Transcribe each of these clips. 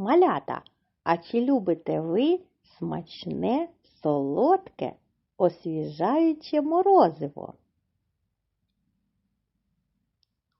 Малята, а чи любите ви смачне, солодке, освіжаюче морозиво?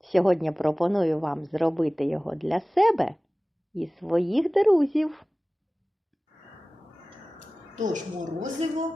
Сьогодні пропоную вам зробити його для себе і своїх друзів. Тож морозиво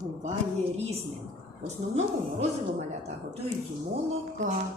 буває різним. В основному морозиво малята готують з молока.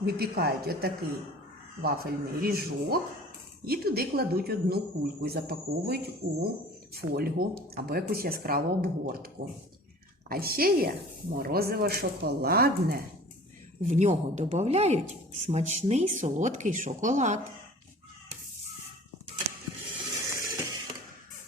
Випікають отакий вафельний ріжок і туди кладуть одну кульку і запаковують у фольгу або якусь яскраву обгортку. А ще є морозиво шоколадне. В нього додають смачний солодкий шоколад.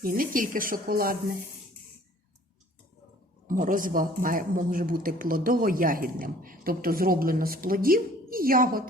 І не тільки шоколадне. Морозиво має, може бути плодово-ягідним, тобто зроблено з плодів і ягод,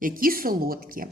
які солодкі.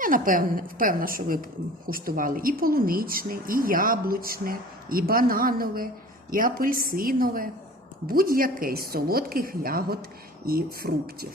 Я напевне впевнена, що ви куштували і полуничне, і яблучне, і бананове, і апельсинове, будь-яке з солодких ягод і фруктів.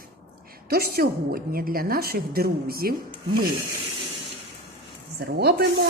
Тож сьогодні для наших друзів ми зробимо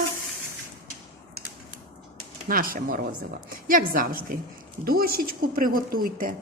наше морозиво. Як завжди, дощечку приготуйте,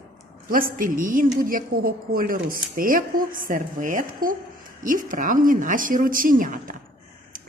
пластилін будь-якого кольору, стеку, серветку і вправні наші рученята.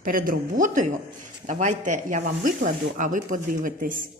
Перед роботою давайте я вам викладу, а ви подивитесь,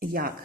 як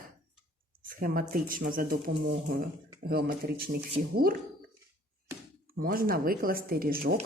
схематично за допомогою геометричних фігур можна викласти ріжок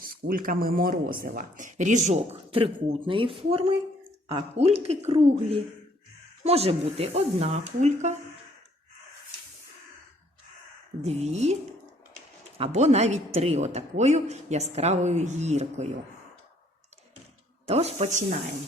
з кульками морозива. Ріжок трикутної форми, а кульки круглі. Може бути одна кулька, дві або навіть три отакою яскравою гіркою. Тож починаємо.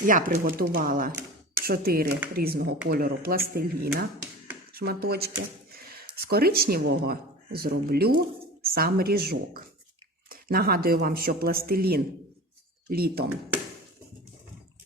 Я приготувала чотири різного кольору пластиліна, шматочки. З коричневого зроблю сам ріжок. Нагадую вам, що пластилін літом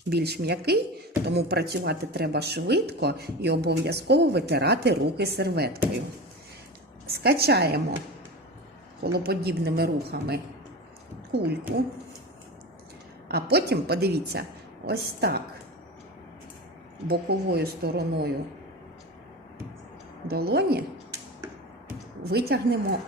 більш м'який, тому працювати треба швидко і обов'язково витирати руки серветкою. Скачаємо колоподібними рухами кульку, а потім, подивіться, ось так, боковою стороною долоні витягнемо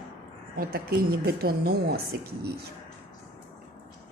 отакий нібито носик їй.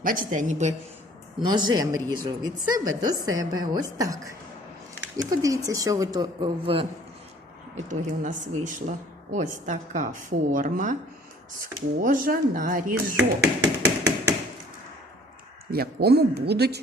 Бачите, ніби ножем ріжу від себе до себе. Ось так. І подивіться, що в в ітогі у нас вийшло. Ось така форма, схожа на ріжок, в якому будуть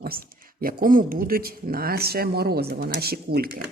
ось, в якому будуть наше морозиво, наші кульки.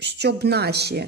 Щоб наші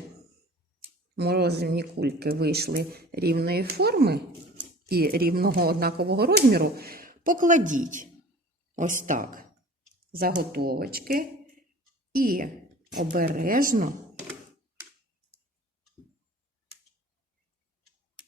морозивні кульки вийшли рівної форми і рівного однакового розміру, покладіть ось так заготовочки і обережно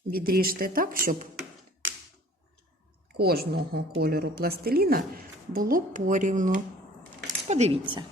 відріжте так, щоб кожного кольору пластиліна було порівну. Подивіться.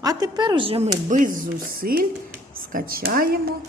А тепер уже ми без зусиль скачаємо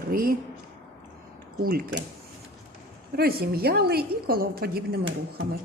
три кульки. Розім'яли і колоподібними рухами.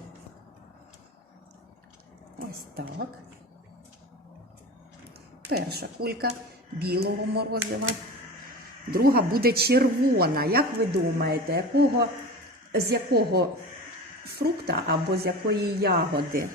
Ось так. Перша кулька білого морозива. Друга буде червона. Як ви думаєте, якого, з якого фрукта або з якої ягоди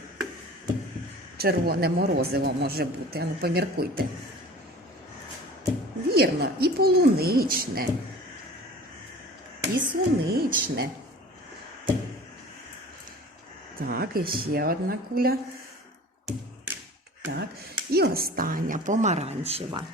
червоне морозиво може бути? Ну, поміркуйте. Вірно, і полуничне, і суничне. Так, і ще одна куля. Так, і остання помаранчева.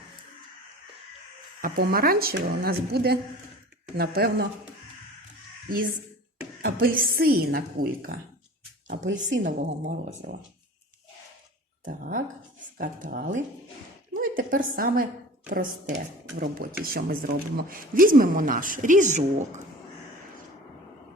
А помаранчева у нас буде, напевно, із апельсина кулька. Апельсинового морозива. Так, скатали. Ну і тепер саме просте в роботі, що ми зробимо. Візьмемо наш ріжок,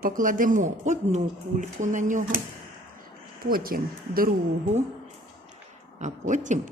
покладемо одну кульку на нього, потім другу, а потім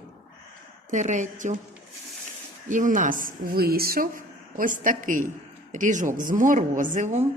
третю. І в нас вийшов ось такий ріжок з морозивом,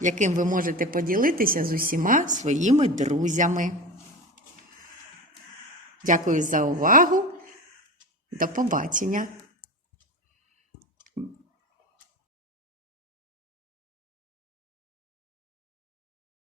яким ви можете поділитися з усіма своїми друзями. Дякую за увагу. До побачення!